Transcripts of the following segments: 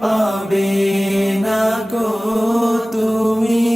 পাবে না গো তুমি।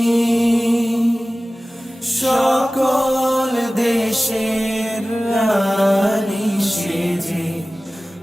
সকল দেশের রানী সেজে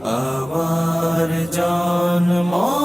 আমার জন্মভূমি।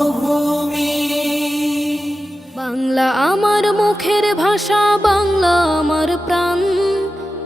বাংলা আমার মুখের ভাষা, বাংলা আমার প্রাণ।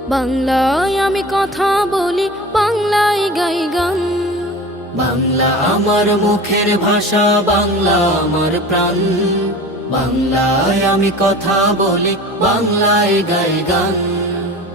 বাংলায় আমি কথা বলি, বাংলায় গাই গান। বাংলা আমার মুখের ভাষা বাংলা আমার প্রাণ। বাংলায় আমি কথা বলি বাংলায় গাই গান।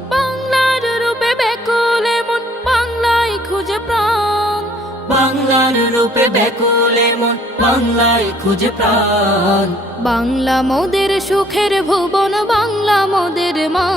বাংলার রূপে বেকুল এমন বাংলায় খুঁজে প্রাণ। বাংলার রূপে ব্যাকুলে মন বাংলায় খুঁজে প্রাণ। বাংলা মোদের সুখের ভুবন বাংলা মোদের মা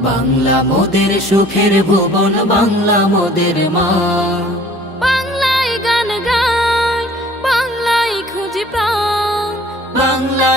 বাংলা মোদের সুখের ভুবন বাংলা মোদের মা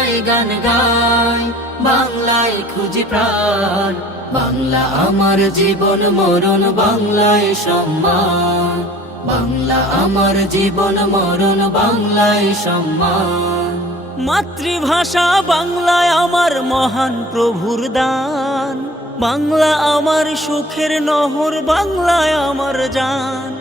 বাংলায় গান গাই, বাংলায় খুঁজি প্রাণ। বাংলা আমার জীবন, মরণ, বাংলায় সম্মান। বাংলা আমার জীবন, মরণ, বাংলায় সম্মান। মাতৃভাষা বাংলায় আমার মহান প্রভুর দান। বাংলা আমার সুখের নহর, বাংলায় আমার জান।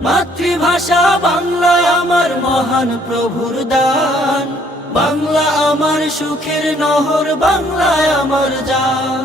মাতৃভাষা বাংলা আমার মহান প্রভুর দান। বাংলা আমার সুখের নহর বাংলায় আমার জান।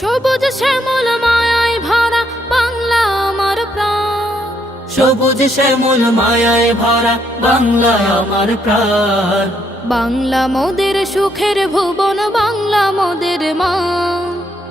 সবুজ শ্যামল মায়ায় ভরা বাংলা আমার প্রাণ। সবুজ শ্যামল মায়ায় ভরা বাংলা আমার প্রাণ। বাংলা মোদের সুখের ভুবন বাংলা মোদের মা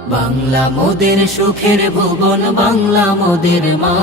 বাংলা মোদের সুখের ভুবন বাংলা মোদের মা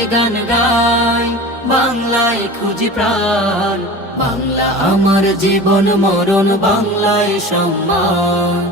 বাংলায় গান গাই বাংলায় খুঁজি প্রাণ। বাংলা আমার জীবন মরণ বাংলায় সম্মান।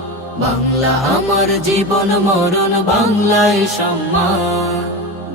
বাংলা আমার জীবন মরণ বাংলায় সম্মান।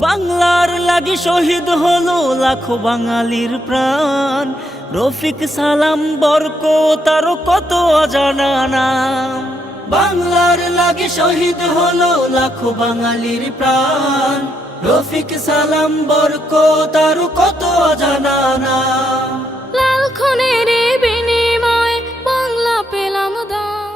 বাংলার লাগি শহীদ হলো লাখো বাঙালির প্রাণ। রফিক সালাম বরক তার কত অজানা নাম। বাংলার লাগে শহীদ হলো লাখো বাঙালির প্রাণ। রফিক সালাম বরক তার কত জানা না